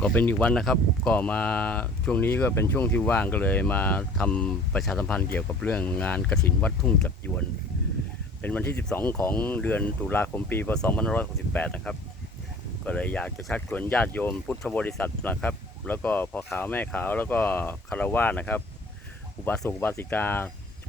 ก็เป็นอีกวันนะครับ ก็มาช่วงนี้ก็เป็นช่วงที่ว่างก็เลยมาทำประชาสัมพันธ์เกี่ยวกับเรื่องงานกระถินวัดทุ่งจับยวน เป็นวันที่ 12 ของเดือนตุลาคมปีพศ2568 นะครับ ก็เลยอยากจะชักชวนญาติโยมพุทธบริษัทนะครับ แล้วก็พ่อขาวแม่ขาวแล้วก็คารวะนะครับ อุบาสกอุบาสิกา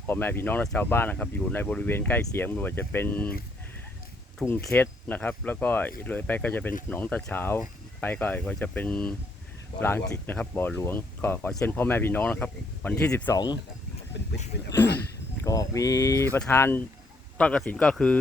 พ่อแม่พี่น้องและชาวบ้านนะครับ อยู่ในบริเวณใกล้เคียงไม่ว่าจะเป็นทุ่งเคสนะครับ แล้วก็เลยไปก็จะเป็นหนองตะเฉา ไปก็ก็จะเป็นลางจิกนะครับ บ่อหลวงก็ขอเชิญพ่อแม่พี่น้องนะครับ วันที่ 12 ก็มีประธานทอดกฐินก็คือ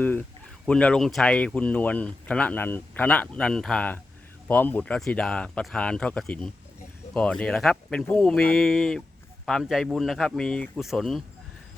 คุณนรงชัย คุณนวลธนนันธนนันทา พร้อมบุตรรัชดาประธานทอดกฐิน ก็นี่แหละครับ เป็นผู้มีความใจบุญนะครับ มีกุศล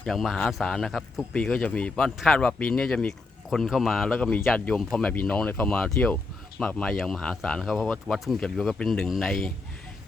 อย่างมหาศาลนะครับ ทุกปีก็จะมีว่าคาดว่าปีนี้จะมีคนเข้ามาแล้วก็มีญาติโยมพ่อแม่พี่น้องเนี่ยเข้ามาเที่ยว มากมายอย่างมหาศาลนะครับเพราะว่าวัดทุ่งจับยก็เป็นหนึ่งใน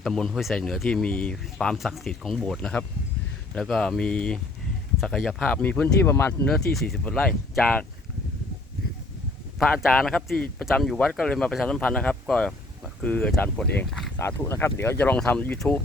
ตำบลห้วยไสเหนือที่มีความศักดิ์สิทธิ์ของโบสถ์นะครับ แล้วก็มีศักยภาพมีพื้นที่ประมาณเนื้อที่ 40ไร่จากพระอาจารย์นะครับที่ประจำอยู่วัดก็เลยมาประชาสัมพันธ์นะครับ ก็คืออาจารย์ปดเองสาธุนะครับ เดี๋ยวจะลองทำ YouTube